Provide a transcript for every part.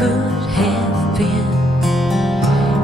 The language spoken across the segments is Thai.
could have been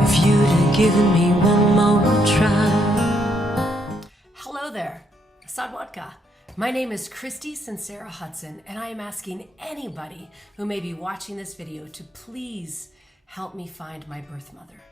if you'd have given me one more try. Hello there, Sadwatka. My name is Christy Sincera Hudson, and I am asking anybody who may be watching this video to please help me find my birth mother.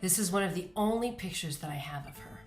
This is one of the only pictures that I have of her.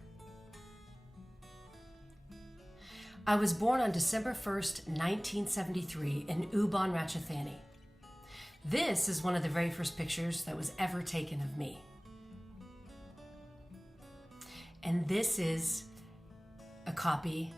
I was born on December 1st, 1973, in Ubon Ratchathani. This is one of the very first pictures that was ever taken of me. And this is a copy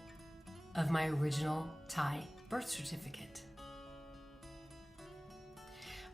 of my original Thai birth certificate.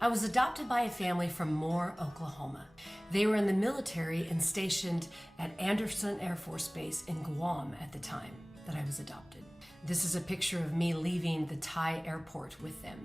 I was adopted by a family from Moore, Oklahoma. They were in the military and stationed at Anderson Air Force Base in Guam at the time that I was adopted. This is a picture of me leaving the Thai airport with them.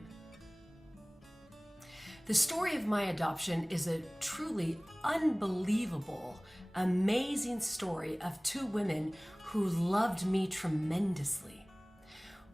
The story of my adoption is a truly unbelievable, amazing story of two women who loved me tremendously.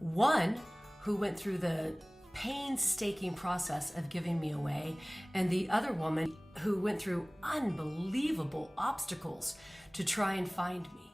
One who went through the painstaking process of giving me away, and the other woman who went through unbelievable obstacles to try and find me.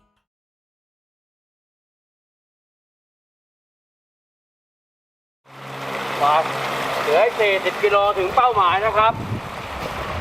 ไป เหลืออีก40กิโลถึงเป้าหมายนะครับ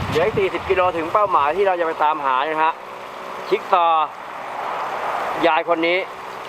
เหลืออีก40กิโลถึงเป้าหมายที่เราจะไปตามหานะฮะชิกซอยายคนนี้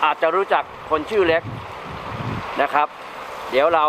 อาจจะรู้จักคนชื่อเล็กนะครับ เดี๋ยวเรา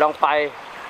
ลองไป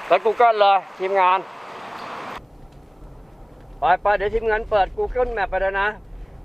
เปิด Google เลยทีมงาน ไปไปเดี๋ยวทีมงานเปิด Google Map ไปแล้วนะ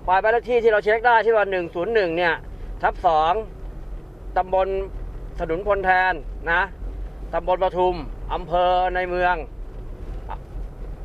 ไปบ้านเลขที่ที่เราเช็คได้ที่ว่า 101 เนี่ย ทับ 2ตำบลถนนพลแทนนะ ตำบลปทุมอำเภอในเมือง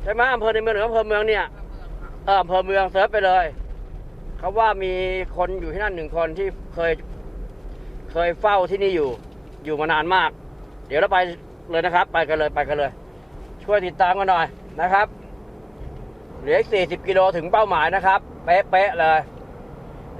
ใช่ไหมอำเภอในเมืองหรืออำเภอเมืองเนี่ยเอออำเภอเมืองเซิร์ชไปเลยเขาว่ามีคนอยู่ที่นั่นหนึ่งคนที่เคยเคยเฝ้าที่นี่อยู่อยู่มานานมาก เดี๋ยวเราไปเลยนะครับ ไปกันเลยไปกันเลย ช่วยติดตามกันหน่อยนะครับเหลืออีก40กิโลถึงเป้าหมายนะครับเป๊ะๆเลย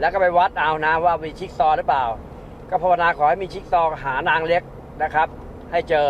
แล้วก็ไปวัดเอานะว่ามีชิกซอว์หรือเปล่า ก็ภาวนาขอให้มีชิกซอว์หานางเล็กนะครับ ให้เจอ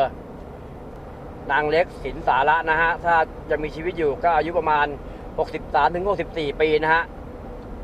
นางเล็กสินสาระนะฮะ ถ้ายังมีชีวิตอยู่ก็อายุประมาณ 63ถึง64 ปีนะฮะ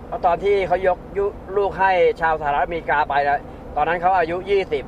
เพราะตอนที่เขายกยุลูกให้ชาวสหรัฐอเมริกาไปแล้วตอนนั้นเขาอายุ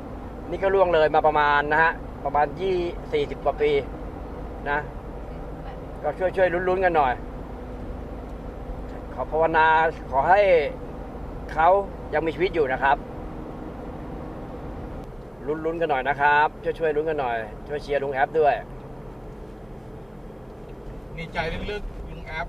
20 นี่ก็ล่วงเลยมาประมาณนะฮะ ประมาณ 20 40 กว่าปีนะ ก็ช่วยช่วยๆลุ้นๆกันหน่อย ขอภาวนาขอให้เขายังมีชีวิตอยู่นะครับ ลุ้นๆกันหน่อยนะครับ ช่วยช่วยๆลุ้นกันหน่อย ช่วยเชียร์ลุงแอปด้วย ในใจลึกๆลุงแอป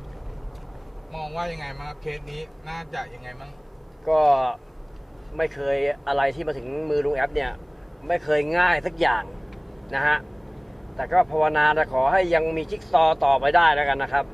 มองว่ายังไงมั้างครับเคสนี้น่าจะยังไงมั้งก็ไม่เคยอะไรที่มาถึงมือลุงแอปเนี่ย ไม่เคยง่ายสักอย่างนะฮะ แต่ก็ภาวนานะขอให้ยังมีจิ๊กซอว์ต่อไปได้แล้วกันนะครับ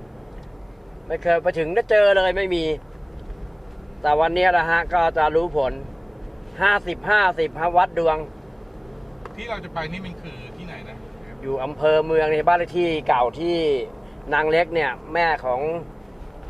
ไม่เคยไปถึงได้เจอเลยไม่มี แต่วันนี้นะฮะก็จะรู้ผลห้าสิบห้าสิบวัดดวง ที่เราจะไปนี่มันคือที่ไหนนะอยู่อำเภอเมืองในบ้านเลขที่เก่าที่นางเล็กเนี่ย แม่ของ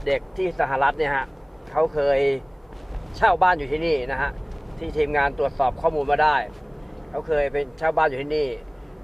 เด็กที่สหรัฐเนี่ยฮะเขาเคยเช่าบ้านอยู่ที่นี่นะฮะที่ทีมงานตรวจสอบข้อมูลมาได้เขาเคยเป็นเช่าบ้านอยู่ที่นี่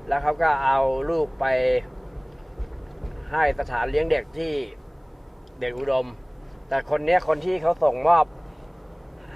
แล้วเขาก็เอาลูกไป ให้สถานเลี้ยงเด็กที่เด็กอุดม แต่คนเนี้ยคนที่เขาส่งมอบ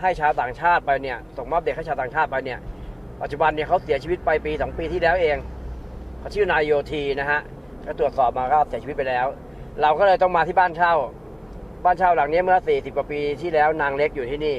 ให้ชาวต่างชาติไปเนี่ย ส่งมอบเด็กให้ชาวต่างชาติไปเนี่ย ปัจจุบันเนี่ยเขาเสียชีวิตไปปีสองปีที่แล้วเองเขาชื่อนายโยทีนะฮะก็ตรวจสอบมาก็เสียชีวิตไปแล้ว เราก็เลยต้องมาที่บ้านเช่า บ้านเช่าหลังนี้เมื่อ 40 กว่าปีที่แล้วนางเล็กอยู่ที่นี่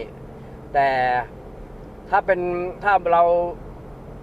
แต่ถ้าเป็นถ้าเรา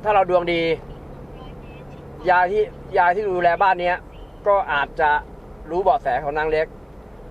ถ้าเราดวงดี ยายที่ยายที่ดูแลบ้านเนี้ยก็อาจจะรู้เบาะแสของนางเล็ก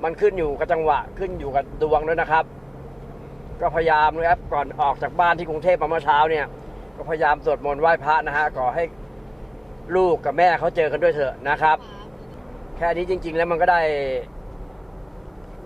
มันขึ้นอยู่กับจังหวะขึ้นอยู่กับดวงด้วยนะครับ ก็พยายามนะครับก่อนออกจากบ้านที่กรุงเทพมาเมื่อเช้าเนี่ย ก็พยายามสวดมนต์ไหว้พระนะฮะขอให้ลูกกับแม่เขาเจอกันด้วยเถอะนะครับ แค่นี้จริง ๆ แล้วมันก็ได้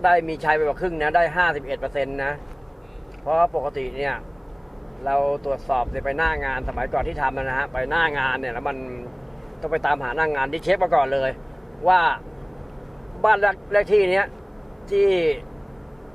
ได้มีชัยไปกว่าครึ่งนะ ได้ห้าสิบเอ็ดเปอร์เซ็นต์นะ เพราะปกติเนี่ย เราตรวจสอบเนี่ยไปหน้างานสมัยก่อนที่ทำนะฮะไปหน้างานเนี่ยแล้วมันต้องไปตามหาหน้างานที่เช็คมาก่อนเลย ว่าบ้านเลขเลขที่เนี้ยที่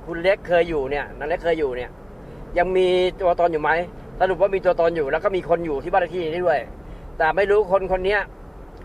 คุณเล็กเคยอยู่เนี่ยนันเล็กเคยอยู่เนี่ย ยังมีตัวตนอยู่ไหม สรุปว่ามีตัวตนอยู่แล้วก็มีคนอยู่ที่บ้านเลขที่นี้ด้วย แต่ไม่รู้คนคนเนี้ย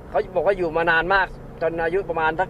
เขาบอกว่าอยู่มานานมาก จนอายุประมาณสัก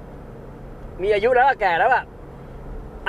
มีอายุแล้วอะแก่แล้วอะ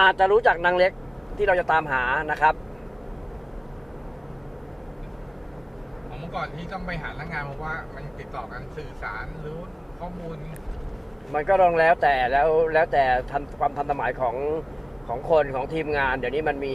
อาจจะรู้จักนางเล็กที่เราจะตามหานะครับของเมื่อก่อนที่ต้องไปหานักงานเพราะว่ามันติดต่อกันสื่อสารรู้ข้อมูล มันก็ต้องแล้วแต่แล้วแล้วแต่ทันความทันสมัยของของคนของทีมงาน เดี๋ยวนี้มันมี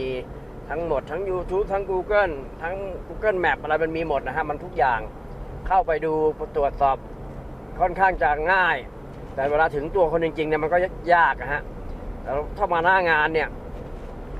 ทั้งหมดทั้ง YouTube ทั้ง Google ทั้ง Google Map อะไรมันมีหมดนะฮะ มันทุกอย่างเข้าไปดูตรวจสอบค่อนข้างจะง่าย แต่เวลาถึงตัวคนจริงๆเนี่ยมันก็ยากนะฮะแต่ถ้ามาหน้างานเนี่ย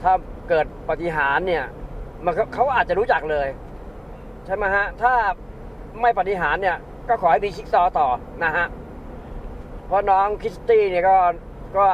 ถ้าเกิดปฏิหารเนี่ยมันเขาอาจจะรู้จักเลย ใช่ไหมฮะ ถ้าไม่ปฏิหารเนี่ย ก็ขอให้มีชิกซอต่อนะฮะ เพราะน้องคริสตี้เนี่ยก็ก็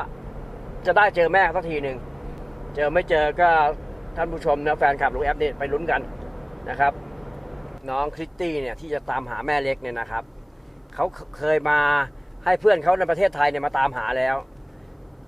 จะได้เจอแม่สักทีหนึ่ง เจอไม่เจอก็ ท่านผู้ชมนะแฟนคลับลูกแอปเนี่ยไปลุ้นกันนะครับ น้องคริสตี้เนี่ยที่จะตามหาแม่เล็กเนี่ยนะครับเขาเคยมาให้เพื่อนเขาในประเทศไทยเนี่ยมาตามหาแล้ว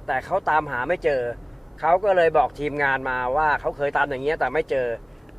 แต่เขาตามหาไม่เจอเขาก็เลยบอกทีมงานมาว่าเขาเคยตามอย่างเงี้ยแต่ไม่เจอ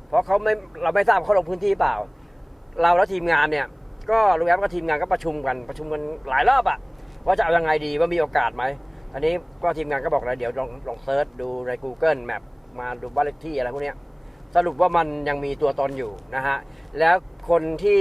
เพราะเขาไม่เราไม่ทราบเขาลงพื้นที่เปล่า เราและทีมงานเนี่ย ก็ลูกแอปกับทีมงานก็ประชุมกันประชุมกันหลายรอบอะว่าจะเอายังไงดีว่ามีโอกาสไหมอันนี้ก็ทีมงานก็บอกแล้วเดี๋ยวลองลองเซิร์ชดูใน Google Map มาดูบ้านเลขที่อะไรพวกเนี้ยสรุปว่ามันยังมีตัวตนอยู่นะฮะแล้วคนที่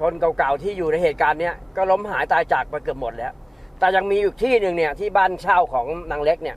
ทนเก่าๆที่อยู่ในเหตุการณ์เนี้ยก็ล้มหายตายจากไปเกือบหมดแล้ว แต่ยังมีอยู่ที่หนึ่งเนี่ยที่บ้านเช่าของนางเล็กเนี่ย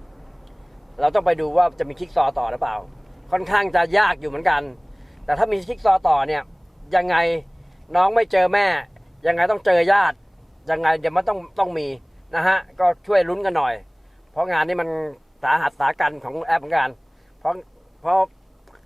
เราต้องไปดูว่าจะมีคลิกซอต่อหรือเปล่า ค่อนข้างจะยากอยู่เหมือนกัน แต่ถ้ามีคลิกซอต่อเนี่ยยังไงน้องไม่เจอแม่ ยังไงต้องเจอญาติ ยังไงเดี๋ยวมันต้องต้องมีนะฮะก็ช่วยลุ้นกันหน่อย เพราะงานนี้มันสาหัสสากันของแอปเหมือนกัน เพราะเพราะ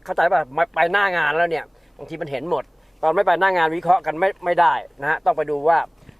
เข้าใจป่ะไปหน้างานแล้วเนี่ยบางทีมันเห็นหมด ตอนไม่ไปหน้างานวิเคราะห์กันไม่ไม่ได้นะฮะต้องไปดูว่า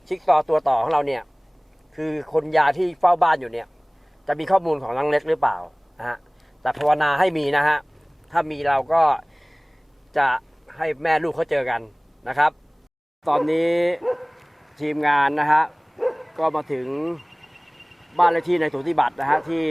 ชิกซอตัวต่อของเราเนี่ยคือคนยาที่เฝ้าบ้านอยู่เนี่ย จะมีข้อมูลของนางเล็กหรือเปล่านะฮะแต่ภาวนาให้มีนะฮะถ้ามีเราก็จะให้แม่ลูกเขาเจอกันนะครับ ตอนนี้ทีมงานนะฮะก็มาถึงบ้านเลขที่ในสูติบัตรนะฮะที่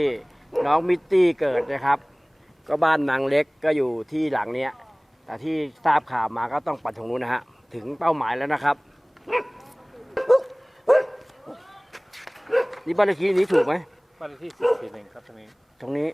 น้องมิตตี้เกิดนะครับ ก็บ้านนางเล็กก็อยู่ที่หลังเนี้ย แต่ที่ทราบข่าวมาก็ต้องปัดตรงนู้นนะฮะ ถึงเป้าหมายแล้วนะครับ นี่บ้านเลขที่นี้ถูกไหมบ้านเลขที่สิบสี่หนึ่งครับตรงนี้ตรงนี้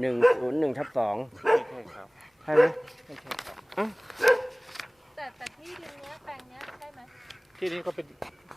หนึ่งศูนย์หนึ่งทับสองไม่ใช่ครับใช่ไหมไม่ใช่ครับแต่แต่ที่ดินเนี้ยแปลงเนี้ยใช่ไหมที่นี้ก็เป็น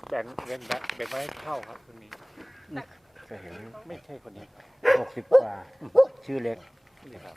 แบ่งแบ่งแบ่งแบ่งไว้ให้เช่าครับตรงนี้เคยเห็นไม่ใช่คนนี้ครับหกสิบกว่า ชื่อเล็ก นี่ครับ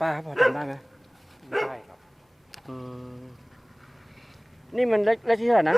ป้าครับพอจำได้ไหมไม่ใช่ครับอืมนี่มันเลขเลขที่เท่าไหร่นะ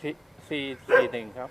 สี่สี่สี่หนึ่งครับ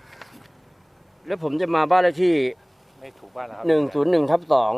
แล้วผมจะมาบ้านเลขที่ไม่ถูกบ้านแล้วครัหนึ่งศูนย์หนึ่งทับสอง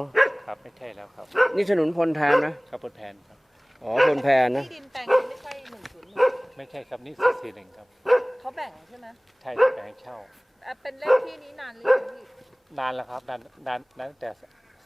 ครับ ไม่ใช่แล้วครับ นี่ถนนพลแทนนะครับบนแทนครับ อ๋อพลแพนนะ ที่ดินแปลงนี้ไม่ใช่หนึ่งศูนย์หนึ่งไม่ใช่ครับนี่สี่สี่หนึ่งครับ เขาแบ่งใช่ไหมใช่แบ่งให้เช่า อะเป็นเลขที่นี้นานหรือยังพี่ นานแล้วครับนานนานนานตั้งแต่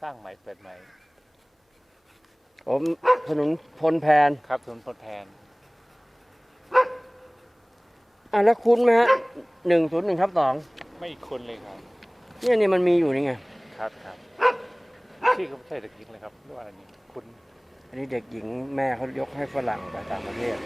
สร้างใหม่เปิดใหม่ผมถนนพลแพนครับถนนบนแทนอะแล้วคุ้นไหมฮะหนึ่งศูนย์หนึ่งทับสองไม่คนเลยครับ เนี่ยนี่มันมีอยู่นี่ไง ครับครับชื่อก็ไม่ใช่เด็กหญิงเลยครับหรือว่าอะไรนี่คุณอันนี้เด็กหญิงแม่เขายกให้ฝรั่งไปต่างประเทศ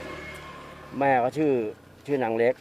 แม่เขาชื่อชื่อนางเล็ก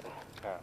ครับ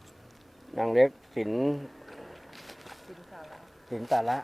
นางเล็กสินสินสาระ สินตาละ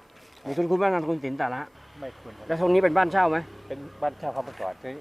มีคุณคุณบ้านนามคุณสินตาละไม่คุณครับแล้วตรงนี้เป็นบ้านเช่าไหมเป็นบ้านเช่าครับเมื่อก่อนที่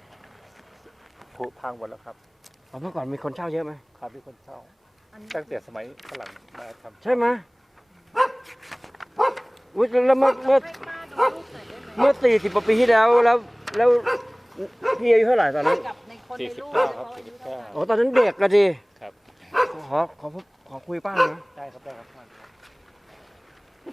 ผุพังหมดแล้วครับอ๋อเมื่อก่อนมีคนเช่าเยอะไหมครับที่คนเช่าอันนี้ตั้งแต่สมัยฝรั่งมาทำใช่ไหมอุ้ยแล้วเมื่อเมื่อให้ป้าดูรูปหน่อยได้ไหมเมื่อสี่สิบปีที่แล้วแล้วแล้วพี่อายุเท่าไหร่ตอนนั้นกับในคนในสี่สิบรูปเก้าเนี่ยครับเขาอาสี่สิยุบเท่าเก้าไหร่อ๋อตอนนั้นเด็กกันทีครับขอขอขอคุยป้าหน่อยนะได้ครับได้ครับ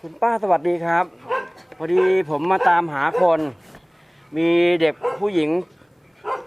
ครับคุณป้าสวัสดีครับ พอดีผมมาตามหาคน มีเด็กผู้หญิง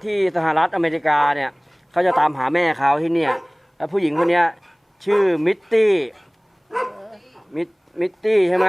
ที่สหรัฐอเมริกาเนี่ยเขาจะตามหาแม่เขาที่เนี่ยแล้วผู้หญิงคนเนี้ยชื่อมิตตี้มิตมิตตี้ใช่ไหม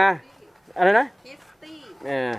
อะไรนะคริสตี้เออ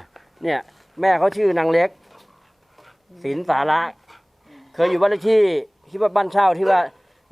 เนี่ยแม่เขาชื่อนางเล็กศิลสาระ เคยอยู่บ้านเลขที่ที่ว่าบ้านเช่าที่ว่า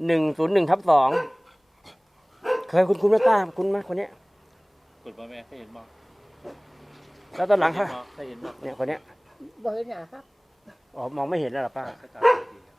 หนึ่งศูนย์หนึ่งทับสองเคยคุณคุณไหมป้าคุณไหมคนเนี้ย กดมาแม่เคยเห็นมั้งแล้วตอนหลังเขาเคยเห็นมั้งเนี่ยคนเนี้ยเบอร์เนี่ยครับอ๋อมองไม่เห็นแล้วเหรอป้าก็จำได้ดีครับ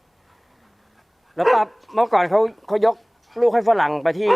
แล้วป้าเมื่อก่อนเขาเขายกลูกให้ฝรั่งไปที่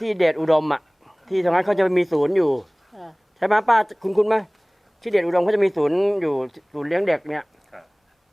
ที่เดชอุดมอะ ที่ตรงนั้นเขาจะมีศูนย์อยู่อ่าใช่ไหมป้าคุณคุณไหมที่เดชอุดมเขาจะมีศูนย์อยู่ศูนย์เลี้ยงเด็กเนี่ย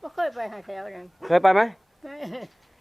ก็เคยไปหาแถวนั้นเคยไปไหม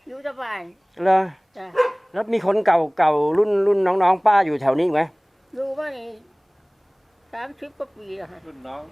อยู่สบายเลอจ้ะแล้วมีคนเก่าเก่ารุ่นรุ่นน้องๆป้าอยู่แถวนี้อีกไหม อยู่มานี่สามสิบกว่าปีแล้วฮะรุ่นน้อง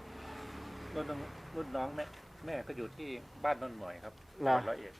รุ่นน้องรุ่นน้องแม่แม่ก็อยู่ที่บ้านนนท์หน่อยครับเหรอร้อยเอ็ด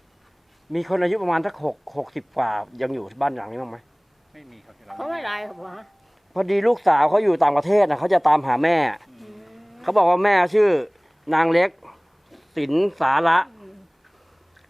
มีคนอายุประมาณสักหกหกสิบกว่ายังอยู่บ้านหลังนี้บ้างไหมไม่มีครับที่ร้านเขาไม่ไรครับวะพอดีลูกสาวเขาอยู่ต่างประเทศนะเขาจะตามหาแม่เขาบอกว่าแม่ชื่อ นางเล็กศิลสาระ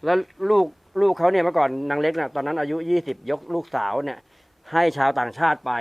แล้วลูกลูกเขาเนี่ยเมื่อก่อนนางเล็กน่ะตอนนั้นอายุยี่สิบยกลูกสาวเนี่ย ให้ชาวต่างชาติไป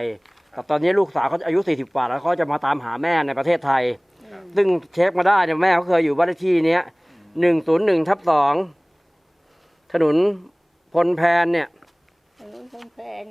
แต่ตอนนี้ลูกสาวเขาอายุสี่สิบกว่าแล้วเขาจะมาตามหาแม่ในประเทศไทย ซึ่งเช็คมาได้เนี่ยแม่เขาเคยอยู่บ้านเลขที่เนี้ยหนึ่งศูนย์หนึ่งทับสองถนนพลแพนเนี่ย ถนนพงแพน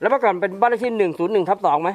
แล้วเมื่อก่อนเป็นบ้านเลขที่หนึ่งศูนย์หนึ่งทับสองไหม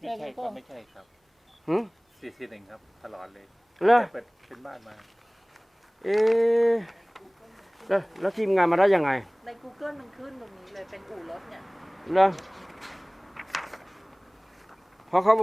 ไม่ใช่ครับไม่ใช่ครับหืมสี่สี่หนึ่งครับตลอดเลยเหรอเปิดเป็นบ้านมา เอ๊ะแล้วแล้วทีมงานมาได้ยังไง ใน Google มันขึ้นตรงนี้เลยเป็นอู่รถเนี่ยเหรอ เพราะเขา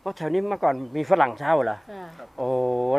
เพราะแถวนี้เมื่อก่อนมีฝรั่งเช่าเหรออ่าโอ้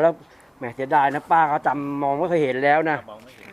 แล้วแหมเสียดายนะป้าเขาจำมองไม่เคยเห็นแล้วนะมองไม่เห็น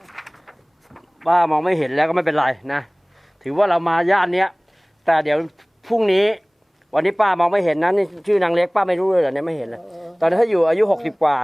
ป้ามองไม่เห็นแล้วก็ไม่เป็นไรนะถือว่าเรามาย่านเนี้ยแต่เดี๋ยวพรุ่งนี้ วันนี้ป้ามองไม่เห็นนะนี่ชื่อนางเล็กป้าไม่รู้เลยเหรอเนี่ยไม่เห็นเลยเออตอนนั้นถ้าอยู่อายุหกสิบกว่า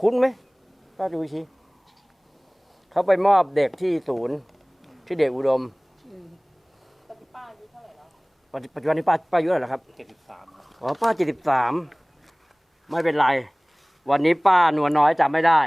คุ้นไหมป้าดูอีกทีเขาไปมอบเด็กที่ศูนย์ที่เด็กอุดม อืมปัจจุ บันนี้ป้าป้าอายุเท่าไหร่แล้วครับเจ็ดสิบสามครับอ๋อป้าเจ็ดสิบสามไม่เป็นไร วันนี้ป้าหนวลน้อยจำไม่ได้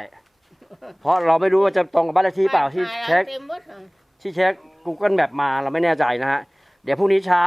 เพราะเราไม่รู้ว่าจะตรงกับบ้านเลขที่เปล่าที่หยหลังเช็คเต็มหมดอะที่เช็ค Google Map มาเราไม่แน่ใจนะฮะ เดี๋ยวพรุ่งนี้เช้า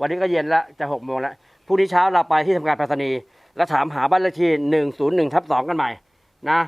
วันนี้ก็เย็นแล้วจะหกโมงแล้วพรุ่งนี้เช้าเราไปที่ทำการไปรษณีย์แล้วถามหาบ้านเลขที่หนึ่งศูนย์หนึ่งทับสองกันใหม่ นะ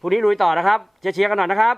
พรุ่งนี้ลุยต่อนะครับเชียร์ๆกันหน่อยนะครับ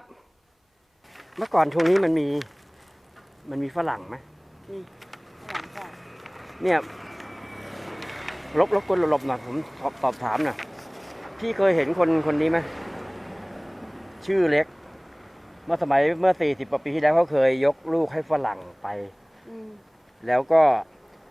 เมื่อก่อนช่วงนี้มันมี มันมีฝรั่งไหมหลังค่ะ เนี่ยลบลบกวนหลบๆหน่อยผมสอบสอบถามหน่อยพี่เคยเห็นคนคนนี้ไหมชื่อเล็ก เมื่อสมัยเมื่อสี่สิบกว่าปีที่แล้วเขาเคยยกลูกให้ฝรั่งไปอืมแล้วก็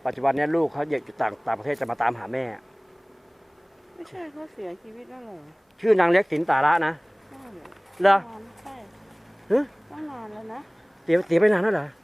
ปัจจุบันเนี้ลูกเขาอยากอยู่ต่างต่างประเทศจะมาตามหาแม่ ไม่ใช่เขาเสียชีวิตแล้วเหรอชื่อนางเล็กสินตาระนะใช่เหรอเหรอใช่ฮะตั้งนานแล้วนะเสียเสียไปนานแล้วเหรอไม่แน่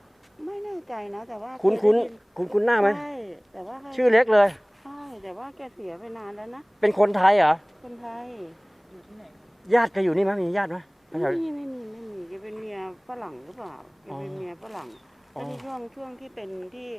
ใจนะแต่ว่าคุ้นคุ้นเคยได้ยิคุ้นคุ้นหน้าไหมใช่แต่ว่าชื่อเล็กเลยใช่แต่ว่าแกเสียไปนานแล้วนะเป็นคนไทยเหรอคนไทยญาติแกอยู่นี่ไหมมีญาติไหมไม่มีไม่มีไม่มีแกเป็นเมียฝรั่งหรือเปล่าแกเป็นอ๋อเมียฝรั่งอ๋อก็ที่ช่วงช่วงที่เป็นที่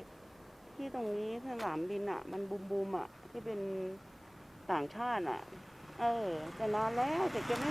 ที่ตรงนี้สนามบินอะ มันบูมบูมอะ ที่เป็นต่างชาติอะ เออแต่นานแล้วแต่แกไม่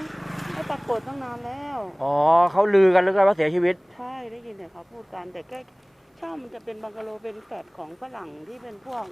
ไม่ปรากฏตั้งนานแล้ว อ๋อเขาลือกันแล้วกันว่าเสียชีวิต ใช่ได้ยินแต่เขาพูดกันแต่แก เช่ามันจะเป็นบังกะโลเป็นแฟลตของฝรั่งที่เป็นพวก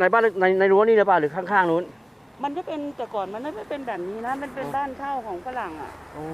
ในบ้านในในรั้วนี่หรือเปล่าหรือข้างๆนู้นมันจะเป็นแต่ก่อนมันไม่เป็นแบบนี้นะ มันเป็นบ้านเช่าของฝรั่งอะอ๋อ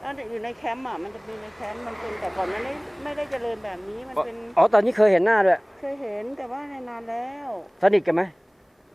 แล้วอยู่ในแคมป์อะมันจะมีในแคมป์มันเป็นแต่ก่อนมันไม่ไม่ได้เจริญแบบนี้มันเป็นอ๋อ ตอนนี้เคยเห็นหน้าด้วย เคยเห็นแต่ว่าในนานแล้ว สนิทกันไหม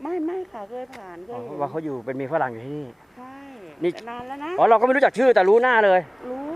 ไม่ไม่ค่ะเคยผ่านเคอ๋อยเห็นว่าเขาอยู่เป็นมีฝรั่งอยู่ที่นี่ ใช่นี่ แต่นานแล้วนะ อ๋อ เราก็ไม่รู้จักชื่อแต่รู้หน้าเลย รู้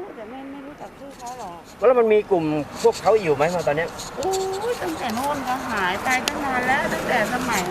เขาหรอกแล้วมันมีกลุ่มพวกเขาอยู่ไหมตอนเนี้ยโอ้ยตั้งแต่โน่นก็หายไปตั้งนานแล้วตั้งแต่สมัย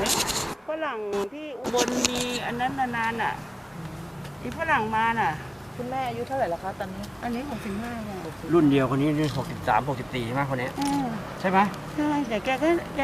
ฝรั่งที่อุบลมีอันนั้นนานๆอะที่ฝรั่งมาน่ะ คุณแม่อายุเท่าไหร่แล้วคะตอนนี้ อันนี้หกสิบห้าเนี่ยรุ่นเดียวคนนี้หกสิบสามหกสิบสี่ใช่ไหมคนนี้ อืมใช่ไหม ใช่แต่แกก็แก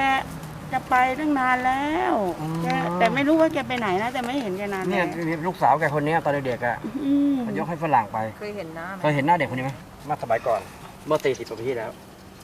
จะไปตั้งนานแล้วอ๋อแกแต่ไม่รู้ว่าแกไปไหนนะแต่ไม่เห็นแกนานเนี่ยแล้วลูกสาวแกคนนี้ตอนเด็กๆอะอืมเขายกให้ฝรั่งไปเคยเห็นหน้าไหมเคยเห็นหน้าเด็กคนนี้ไหม มาสมัยก่อนเมื่อสี่สิบกว่าปีที่แล้ว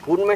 คุ้นไหม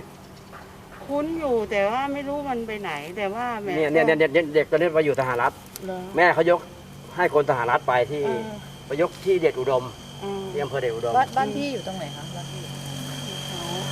คุ้นอยู่แต่ว่าไม่รู้มันไปไหนแต่ว่าแหม่เนี่ยเนี่ยเนี่ยเนี่ยเด็กตอนนี้ไปอยู่สหรัฐเหรอแม่เขายกให้คนสหรัฐไปที่เออไปยกที่เด็ดอุดมเออที่อำเภอเด็ดอุดม บ้านบ้านพี่อยู่ตรงไหนคะบ้านพี่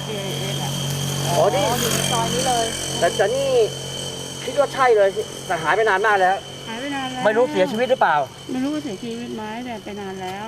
เอเอสอะอ๋อนี่ อยู่ในซอยนี้เลยแต่แต่นี่คิดว่าใช่เลยแต่หายไปนานมากแล้ว หายไปนานแล้วไม่รู้เสียชีวิตหรือเปล่า ไม่รู้ว่าเสียชีวิตไหมแต่ไปนานแล้ว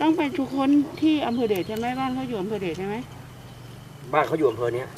ต้องไปทุกคนที่อำเภอเดชใช่ไหมบ้านเขาอยู่อำเภอเดชใช่ไหมบ้านเขาอยู่อำเภอเนี้ย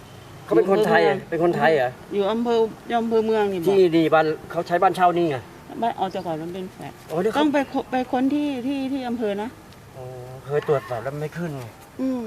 เขาเป็นคนไทยเหรอเป็นคนไทยเหรออยู่อำเภออำเภอเมืองนี่บอกที่ดีบ้านเขาใช้บ้านเช่านี่ไงบ้านเอาจากก่อนมันเป็นแฟลตโอ้เดี๋ยวต้เขาองไปค้นไปค้นที่ที่ที่อำเภอนะโอ้เคยตรวจสอบแล้วไม่ขึ้นไงอืม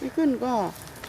ไม่ขึ้นก็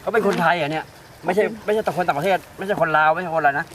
เขาเป็นคนไทยเหรอเนี่ยไม่ใช่ไม่ใช่แต่คนต่างประเทศ ไม่ใช่คนลาวไม่ใช่คนอะไรนะ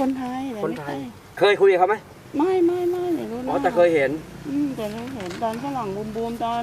คนไทยแต่คนไม่ไทใช่ยเคยคุยกับเขาไหม ไม่ไม่ไม่ไม่รู้นะอ๋อแต่เคยเห็น อืมแต่เราเห็นตอนฝรั่งบูมบูมตอน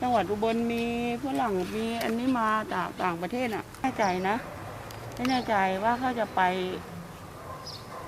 จังหวัดอุบลมีฝรั่งมีอันนี้มาจากต่างประเทศอะไม่แน่ใจนะไม่แน่ใจว่าเขาจะไป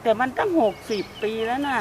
แต่มันตั้งหกสิบปีแล้วนะ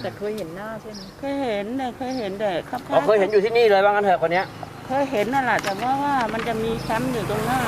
แต่เคยเห็นหน้าใช่ไหมเคยเห็นแต่เคยเห็นแต่ครับอ๋อเคยเห็นอยู่ที่นี่เลยว่างั้นเถอะคนเนี้ย เคยเห็นนั่นแหละแต่ว่าว่ามันจะมีแคมป์อยู่ตรงหน้า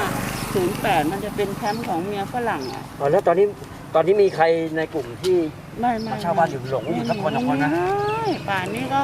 ศูนย์แปดมันจะเป็นแคมป์ของเมียฝรั่งอะ อ๋อแล้วตอนนี้ ตอนนี้มีใครในกลุ่มที่ไม่ไม่มาเช่าบ้านอยู่หลงอยู่สักคนสองคนนะไม่ป่านนี้ก็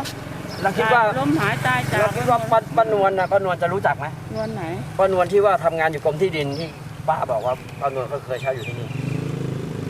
เราคิดว่าล้มหายตายจากเราคิดว่าป้าป้านวลนะป้านวลจะรู้จักไหมวันไหนป้านวลที่ว่าทำงานอยู่กรมที่ดินที่ป้าบอกว่าป้านวลเขาเคยเช่าอยู่ที่นี่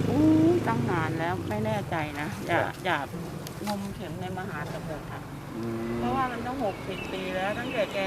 อู้ตั้งนานแล้วไม่แน่ใจนะอย่าอย่างมเข็มในมหาสมุทรอะเพราะว่ามันต้องหกสิบปีแล้วตั้งแต่แก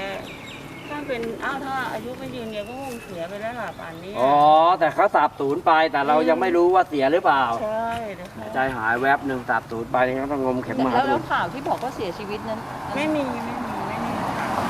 ถ้าเป็นอ้าวถ้าอายุไม่ยืนแกก็คงเสียไปแล้วล่ะป่านนี้อ๋อ แต่เขาสาบสูญไปแต่เรายังไม่รู้ว่าเสียหรือเปล่า ใช่เดี๋ยวเขาใจหายแวบหนึ่งสาบสูญไปนี่ก็ต้องงมเข็มมาแล้วดูแล้วข่าวที่บอกว่าเสียชีวิตนั้นไม่มีไม่มีไม่มี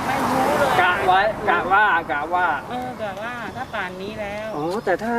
ไม่รู้เลยกะไว้กะว่ากะว่าเออแต่ว่าถ้าป่านนี้แล้วอ๋อแต่ถ้า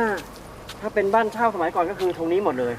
ถ้าเป็นบ้านเช่าสมัยก่อนก็คือตรงนี้หมดเลย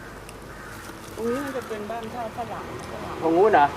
ตรงนี้มันจะเป็นบ้านเช่าฝรั่งฝรั่งตรงนู้นเหรอ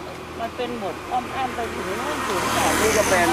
มันเป็นหมดอ้อมแอมไปถึงนู่นถึงแต่นี่ก็เป็น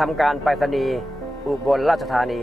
ทำการไปรษณีย์อุบลราชธานี